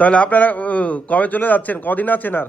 তাহলে আপনারা কবে চলে যাচ্ছেন? কদিন আছেন আর?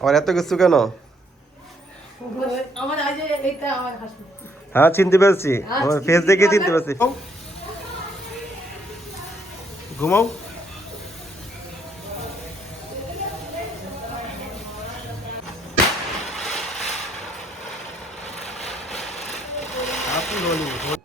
আমার এত কিছু কেন? হ্যাঁ চিনতে পেরেছি। আমার ফেস দেখে চিনতে পেরেছি। ঘুমাও।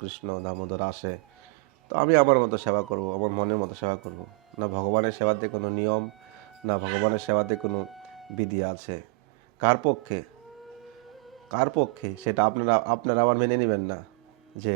কৃষ্ণ, দামোদর আসে, তো আমি আমার মতো সেবা করব, আমার মনের মতো সেবা করব। না ভগবানের সেবাতে কোনো নিয়ম, না ভগবানের সেবাতে কোনো বিধি আছে। কার পক্ষে? কার পক্ষে? সেটা আপনারা আপনারা আবার মেনে নেবেন না যে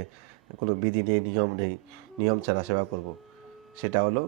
কোনো বিধি নেই, নিয়ম নেই, নিয়ম ছাড়া সেবা করব। সেটা হলো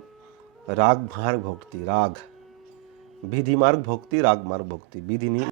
রাগ মার্গ ভক্তি, রাগ। বিধি মার্গ ভক্তি, রাগ মার্গ ভক্তি। বিধি নিয়ে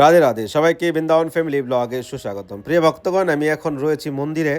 রাধে রাধে, সবাইকে বৃন্দাবন ফ্যামিলি ব্লগে সুস্বাগতম। প্রিয় ভক্তগণ, আমি এখন রয়েছি মন্দিরে।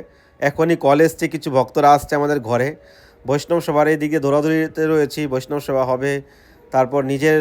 এখনই কলেজ থেকে কিছু ভক্তরা আসছে আমাদের ঘরে। বৈষ্ণব সভার এইদিকে দৌড়াদৌড়িতে রয়েছি। বৈষ্ণব সভা হবে। তারপর নিজের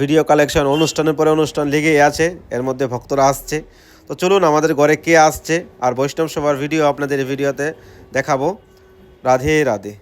ভিডিও কালেকশন অনুষ্ঠানের পরে অনুষ্ঠান লেগেই আছে। এর মধ্যে ভক্তরা আসছে। তো চলুন আমাদের ঘরে কে আসছে? আর বৈষ্ণব সভার ভিডিও আপনাদের ভিডিওতে দেখাবো। রাধে রাধে।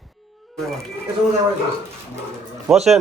বসেন।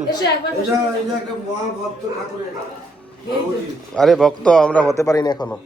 আরে ভক্ত আমরা হতে পারি না এখনও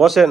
বসেন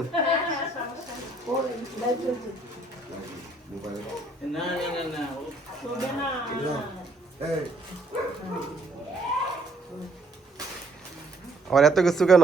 আমার এত কিছু কেন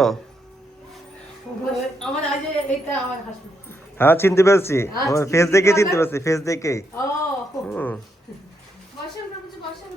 আমার আজ এইটা আমার হাসপাতাল হ্যাঁ চিনতে পেরেছি। ফেস দেখে চিনতে পেরেছি। ফেস দেখে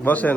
বসেন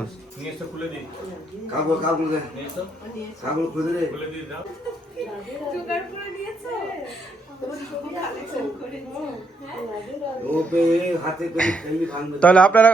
তাহলে আপনারা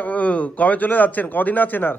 কবে চলে যাচ্ছেন? কদিন আছেন আর?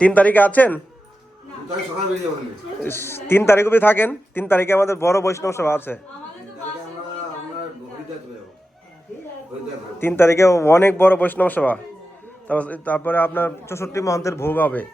তিন তারিখে আছেন? তিন তারিখ অবধি থাকেন। তিন তারিখে আমাদের বড় বৈষ্ণব সভা আছে। তিন তারিখে অনেক বড় বৈষ্ণব সভা। তারপর- তারপরে আপনার চৌষট্টি মহন্তের ভোগ হবে।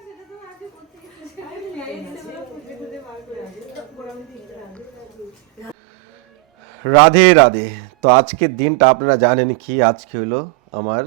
রাধে রাধে। তো আজকের দিনটা আপনারা জানেন কি? আজকে হলো আমার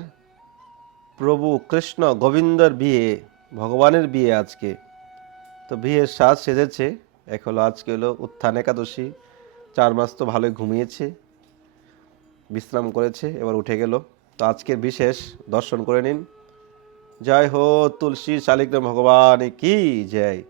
প্রভু কৃষ্ণ গোবিন্দর বিয়ে ভগবানের বিয়ে আজকে। তো বিয়ের সাজ সেজেছে। এক হলো আজকে হলো উত্থান একাদশী। চার মাস তো ভালোই ঘুমিয়েছে, বিশ্রাম করেছে, এবার উঠে গেল। তো আজকের বিশেষ দর্শন করে নিন। জয় হো তুলসী শালিগ্রাম, ভগবান কি জয়।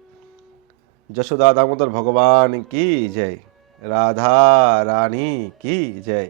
যশোদা দামোদর, ভগবান কি জয়। রাধা রানী কি জয়।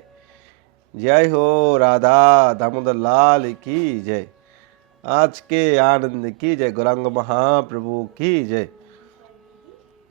জয় হো রাধা দামোদর, লাল কি জয়। আজকে আনন্দ কি জয় গৌরাঙ্গ মহাপ্রভু কি জয়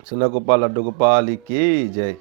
सुना गोपाल लड्डू गोपाल की जय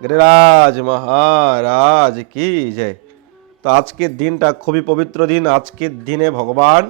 গিরিরাজ মহারাজ কি জয় তো আজকের দিনটা খুবই পবিত্র দিন আজকের দিনে ভগবান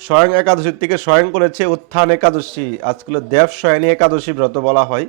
স্বয়ং একাদশীর থেকে স্বয়ং করেছে উত্থান একাদশী আজগুলো দেব স্বয়নী একাদশী ব্রত বলা হয়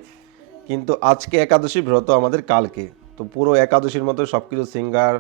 কিন্তু আজকে একাদশী ব্রত আমাদের কালকে তো পুরো একাদশীর মতো সব কিছু সিঙ্গার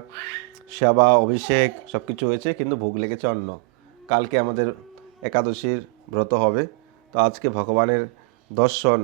সেবা, অভিষেক সব কিছু হয়েছে, কিন্তু ভোগ লেগেছে অন্য কালকে আমাদের একাদশীর ব্রত হবে। তো আজকে ভগবানের দর্শন,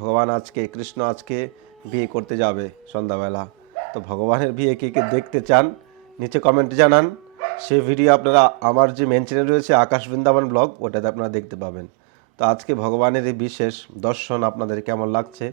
ভগবান আজকে, কৃষ্ণ আজকে বিয়ে করতে যাবে সন্ধ্যাবেলা। তো ভগবানের বিয়ে কে কে দেখতে চান, নিচে কমেন্টে জানান। সে ভিডিও আপনারা, আমার যে মেন চ্যানেল রয়েছে, আকাশ বৃন্দাবন ব্লগ ওটাতে আপনারা দেখতে পাবেন। তো আজকে ভগবানের এই বিশেষ দর্শন আপনাদের কেমন লাগছে,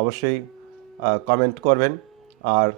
অবশ্যই কমেন্ট করবেন। আর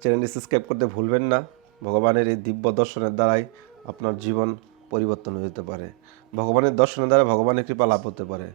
চ্যানেলটি সাবস্ক্রাইব করতে ভুলবেন না। ভগবানের এই দিব্য দর্শনের দ্বারাই আপনার জীবন পরিবর্তন হয়ে যেতে পারে। ভগবানের দর্শনের দ্বারা ভগবানের কৃপা লাভ হতে পারে।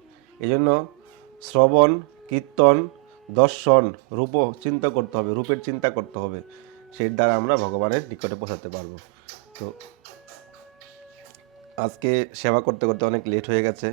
এই জন্য শ্রবণ, কীর্তন, দর্শন রূপ চিন্তা করতে হবে, রূপের চিন্তা করতে হবে। সেই দ্বারা আমরা ভগবানের নিকটে পৌঁছাতে পারব। তো আজকে সেবা করতে করতে অনেক লেট হয়ে গেছে।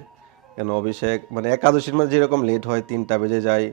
কেন অভিষেক মানে একাদশীর মধ্যে যেরকম লেট হয়, তিনটা বেজে যায়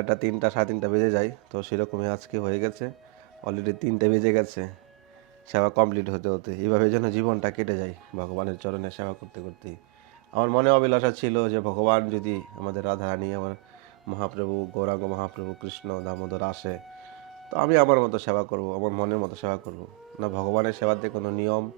একটা তিনটা, সাড়ে তিনটা বেজে যায়। তো সেরকমই আজকে হয়ে গেছে। অলরেডি তিনটে বেজে গেছে। সেবা কমপ্লিট হতে হতে। এইভাবে যেন জীবনটা কেটে যায় ভগবানের চরণে সেবা করতে করতে। আমার মনে অভিলাষা ছিল যে ভগবান যদি আমাদের রাধারানী, আমার মহাপ্রভু, গৌরাঙ্গ মহাপ্রভু, কৃষ্ণ, দামোদর আসে, তো আমি আমার মতো সেবা করব, আমার মনের মতো সেবা করব। না ভগবানের সেবাতে কোনো নিয়ম,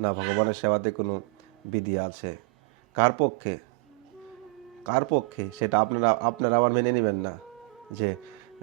না ভগবানের সেবাতে কোনো বিধি আছে। কার পক্ষে? কার পক্ষে? সেটা আপনারা আপনারা আবার মেনে নেবেন না যে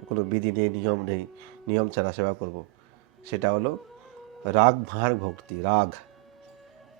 কোনো বিধি নেই, নিয়ম নেই, নিয়ম ছাড়া সেবা করব। সেটা হলো রাগ ভার ভক্তি, রাগ।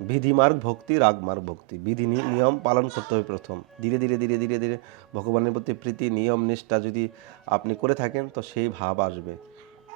বিধি মার্গ ভক্তি, রাগ মার্গ ভক্তি। বিধি নিয়ম পালন করতে হবে প্রথম। ধীরে ধীরে ধীরে ধীরে ধীরে ভগবানের প্রতি প্রীতি, নিয়ম, নিষ্ঠা যদি আপনি করে থাকেন, তো সেই ভাব আসবে।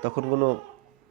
তখন কোনো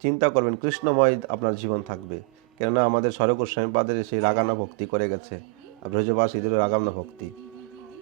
চিন্তা করবেন, কৃষ্ণময় আপনার জীবন থাকবে। কেননা আমাদের স্বরগ স্বামীপাদের সেই রাগানা ভক্তি করে গেছে। আর ব্রজবাস এদেরও রাগানা ভক্তি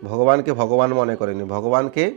ভগবানকে ভগবান মনে করেনি। ভগবানকে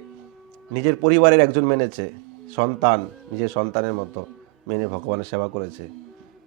নিজের পরিবারের একজন মেনেছে, সন্তান, নিজের সন্তানের মতো মেনে ভগবানের সেবা করেছে।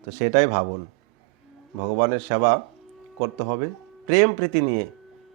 তো সেটাই ভাবুন, ভগবানের সেবা করতে হবে। প্রেম প্রীতি নিয়ে,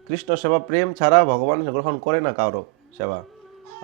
কৃষ্ণ সেবা প্রেম ছাড়া ভগবান গ্রহণ করে না কারও সেবা।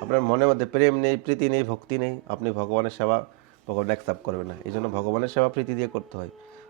আপনার মনের মধ্যে প্রেম নেই, প্রীতি নেই, ভক্তি নেই, আপনি ভগবানের সেবা ভগবান অ্যাকসেপ্ট করবে না। এই জন্য ভগবানের সেবা প্রীতি দিয়ে করতে হয়।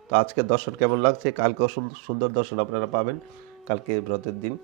তো আজকে দর্শন কেমন লাগছে? কালকেও সুন্দর দর্শন আপনারা পাবেন। কালকে ব্রতের দিন।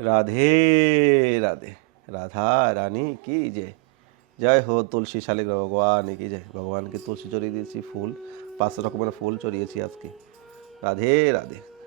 রাধে রাধে। রাধা রানী কি যে। জয় হো তুলসী শালিক ভগবান, কি জয় ভগবানকে তুলসী চড়িয়ে দিয়েছি, ফুল, পাঁচ রকমের ফুল চড়িয়েছি আজকে। রাধে রাধে।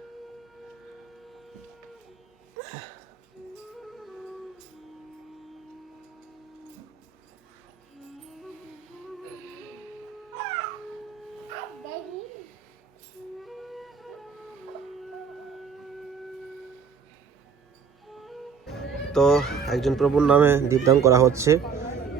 একজন প্রভুর নামে দীপদান করা হচ্ছে।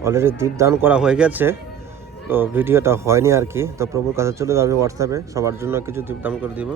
অলরেডি দীপদান করা হয়ে গেছে। তো ভিডিওটা হয়নি আর কি। তো প্রভুর কাছে চলে যাবে হোয়াটসঅ্যাপে সবার জন্য কিছু দীপদান করে দিব।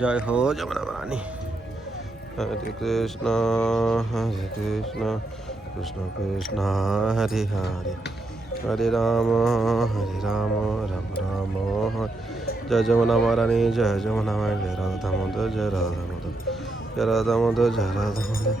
জয় হো জগন্নাথ রানী হরে কৃষ্ণ হরে কৃষ্ণ কৃষ্ণ কৃষ্ণ, হরে হরে। হরে রাম হরে রাম রাম রাম। জয় যমুনা রানী জয় যমুনা জয় রাধা দামোদর, জয় রাধা দামোদর। জয় রাধা দামোদর, জয় রাধা দামোদর।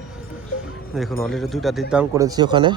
দেখুন অলরেডি দুইটা দাম করেছি ওখানে।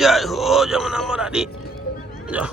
যাই হো যমুনা রানী জয়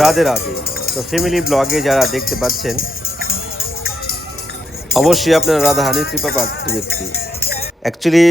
রাধে রাধে। তো ফ্যামিলি ব্লগে যারা দেখতে পাচ্ছেন অবশ্যই আপনার রাধা হানির কৃপা প্রাপ্ত ব্যক্তি অ্যাকচুয়ালি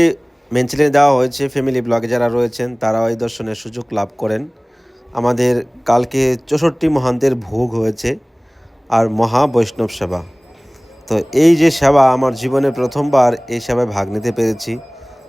মেনশনে দেওয়া হয়েছে ফ্যামিলি ব্লগে যারা রয়েছেন তারা ওই দর্শনের সুযোগ লাভ করেন। আমাদের কালকে চৌষট্টি মহান্তের ভোগ হয়েছে আর মহা বৈষ্ণব সেবা। তো এই যে সেবা আমার জীবনে প্রথমবার এই সেবায় ভাগ নিতে পেরেছি।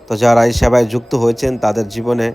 তো যারা এই সেবায় যুক্ত হয়েছেন তাদের জীবনে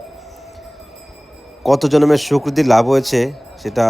কত জন্মের সুকৃতি লাভ হয়েছে সেটা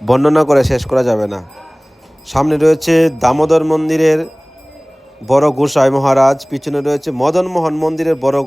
বর্ণনা করে শেষ করা যাবে না। সামনে রয়েছে দামোদর মন্দিরের বড় গোসাই মহারাজ, পিছনে রয়েছে মদন মোহন মন্দিরের বড়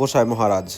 গোসাই মহারাজ।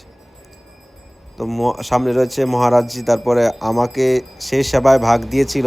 তো সামনে রয়েছে মহারাজজি, তারপরে আমাকে সেই সেবায় ভাগ দিয়েছিল।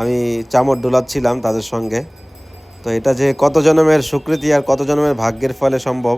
আমি চামর ডোলাচ্ছিলাম তাদের সঙ্গে। তো এটা যে কত জন্মের স্বীকৃতি আর কত জন্মের ভাগ্যের ফলে সম্ভব,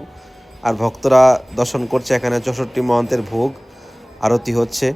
আর ভক্তরা দর্শন করছে এখানে চৌষট্টি মহন্তের ভোগ, আরতি হচ্ছে।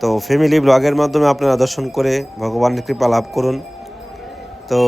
তো ফ্যামিলি ব্লগের মাধ্যমে আপনারা দর্শন করে ভগবানের কৃপা লাভ করুন। তো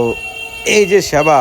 এই যে সেবা,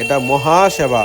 এটা মহা সেবা।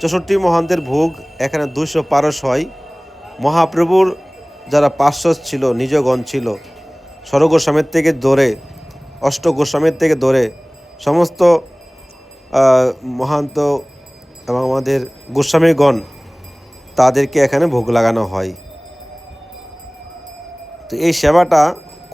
চৌষট্টি মহান্তের ভোগ, এখানে দুশো পারস হয়। মহাপ্রভুর যারা পার্শ্বদ ছিল, নিজগণ ছিল, স্বরগোস্বামীর থেকে ধরে অষ্ট গোস্বামীর থেকে ধরে সমস্ত মহান্ত এবং আমাদের গোস্বামীগণ তাদেরকে এখানে ভোগ লাগানো হয়। তো এই সেবাটা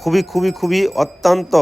খুবই খুবই খুবই অত্যন্ত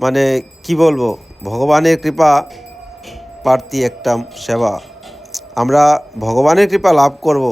মানে কি বলব, ভগবানের কৃপা প্রার্থী একটা সেবা। আমরা ভগবানের কৃপা লাভ করব।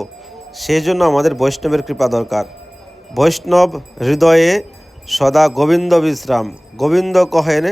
সেই জন্য আমাদের বৈষ্ণবের কৃপা দরকার। বৈষ্ণব হৃদয়ে সদা গোবিন্দ বিশ্রাম। গোবিন্দ কহেন,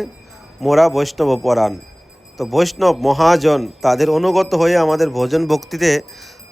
মোরা বৈষ্ণব পরাণ। তো বৈষ্ণব মহাজন তাদের অনুগত হয়ে আমাদের ভোজন ভক্তিতে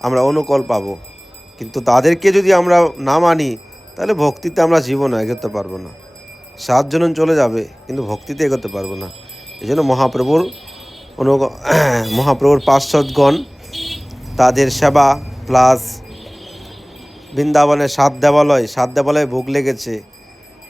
আমরা অনুকূল পাবো। কিন্তু তাদেরকে যদি আমরা না মানি, তাহলে ভক্তিতে আমরা জীবনে এগোতে পারব না। সাতজন চলে যাবে, কিন্তু ভক্তিতে এগোতে পারব না। এই জন্য মহাপ্রভুর অনুগ, মহাপ্রভুর পার্শ্বদগণ তাদের সেবা প্লাস বৃন্দাবনের সাত দেবালয়, সাত দেবালয়ে ভোগ লেগেছে,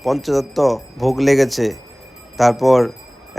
পঞ্চদত্ত ভোগ লেগেছে, তারপর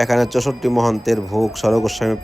এখানে চৌষট্টি মহন্তের ভোগ সরগোস্বামী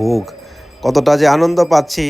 ভোগ। কতটা যে আনন্দ পাচ্ছি,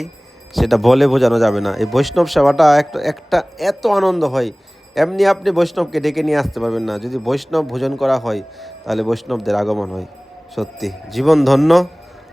সেটা বলে বোঝানো যাবে না। এই বৈষ্ণব সেবাটা একটা একটা এত আনন্দ হয়, এমনি আপনি বৈষ্ণবকে ডেকে নিয়ে আসতে পারবেন না। যদি বৈষ্ণব ভোজন করা হয়, তাহলে বৈষ্ণবদের আগমন হয়, সত্যি। জীবন ধন্য,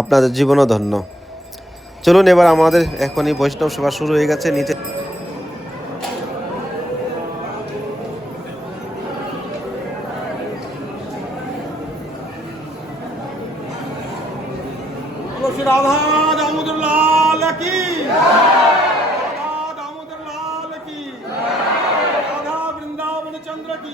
আপনাদের জীবনও ধন্য। চলুন এবার আমাদের এখনই বৈষ্ণব সেবা শুরু হয়ে গেছে, নিচে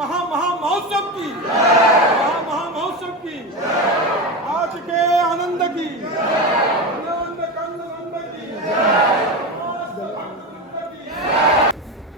महा महा महोत्सव की महा महा महोत्सव की आज के आनंद की आनंद कंद नंद की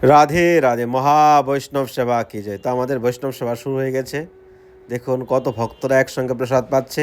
রাধে রাধে মহা বৈষ্ণব সেবা কি যায় তো আমাদের বৈষ্ণব সেবা শুরু হয়ে গেছে দেখুন কত ভক্তরা একসঙ্গে প্রসাদ পাচ্ছে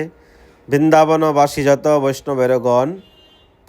বৃন্দাবনবাসী যত বৈষ্ণবের গণ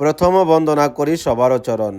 প্রথম বন্দনা করি সবারও চরণ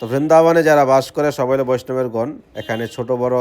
তো বৃন্দাবনে যারা বাস করে সবাই হলো বৈষ্ণবের গণ এখানে ছোট বড়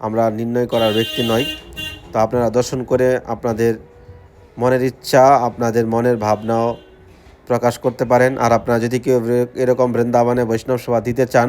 আমরা নির্ণয় করার ব্যক্তি নয় তো আপনারা দর্শন করে আপনাদের মনের ইচ্ছা, আপনাদের মনের ভাবনাও প্রকাশ করতে পারেন। আর আপনারা যদি কেউ এরকম বৃন্দাবনে বৈষ্ণব সভা দিতে চান,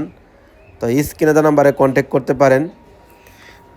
তো স্ক্রিনে দেওয়া নাম্বারে কন্ট্যাক্ট করতে পারেন।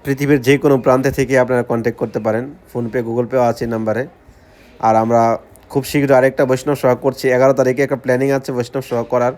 পৃথিবীর যে কোনো প্রান্তে থেকে আপনারা কন্ট্যাক্ট করতে পারেন। ফোনপে গুগল পেও আছে নাম্বারে। আর আমরা খুব শীঘ্র আরেকটা বৈষ্ণব সভা করছি। এগারো তারিখে একটা প্ল্যানিং আছে বৈষ্ণব সভা করার।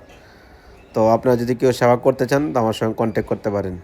তো আপনারা যদি কেউ সেবা করতে চান, তো আমার সঙ্গে কন্ট্যাক্ট করতে পারেন।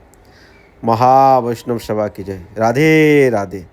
महावैष्णव सभा की जय। राधे राधे।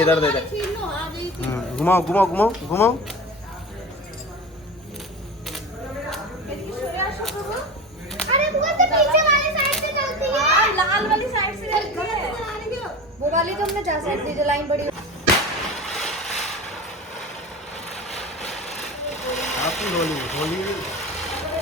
इधर दे हाँ, घुमाओ घुमाओ घुमाओ घुमाओ। हाँ, लाल वाली साइड से वो वाली तो हमने जा जो लाइन बड़ी হোলি হোলির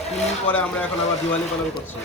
তিন দিন পরে আমরা এখন আবার দিওয়ালি পালন করছি।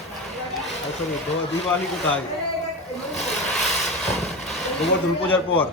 এখন দিওয়ালি কোথায়? গোবর্ধন পূজার পর।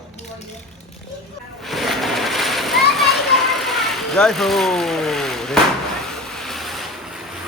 যাই হো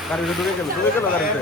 গাড়িতে ঢুকে গেল ঢুকে গেল গাড়িতে।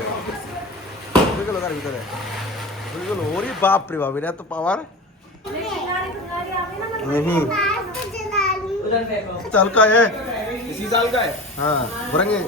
ঢুকে গেল গাড়ির ভিতরে। ঢুকে গেল। ওরে বাপ রে বাপ এত পাওয়ার হুম চল কা হ্যাঁ इसी साल का है? हाँ भरेंगे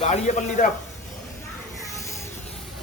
गाड़ी है पल्ली तरफ़।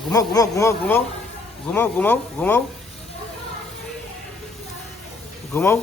घुमाओ घुमाओ घुमाओ घुमाओ घुमाओ घुमाओ घुमाओ। घुमाओ।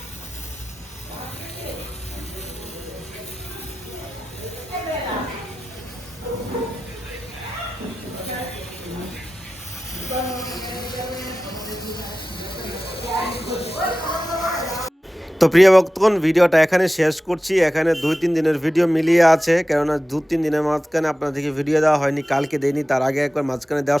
তো প্রিয় ভক্তগণ, ভিডিওটা এখানে শেষ করছি। এখানে দুই তিন দিনের ভিডিও মিলিয়ে আছে, কেননা দু তিন দিনের মাঝখানে আপনাদেরকে ভিডিও দেওয়া হয়নি, কালকে দেয়নি তার আগে একবার মাঝখানে দেওয়া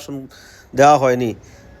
দেওয়া হয়নি।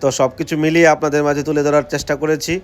তো সব কিছু মিলিয়ে আপনাদের মাঝে তুলে ধরার চেষ্টা করেছি।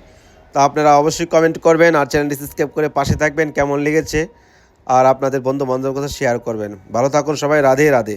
তো আপনারা অবশ্যই কমেন্ট করবেন আর চ্যানেলটি সাবস্ক্রাইব করে পাশে থাকবেন, কেমন লেগেছে? আর আপনাদের বন্ধু বান্ধবের কথা শেয়ার করবেন। ভালো থাকুন সবাই, রাধে রাধে।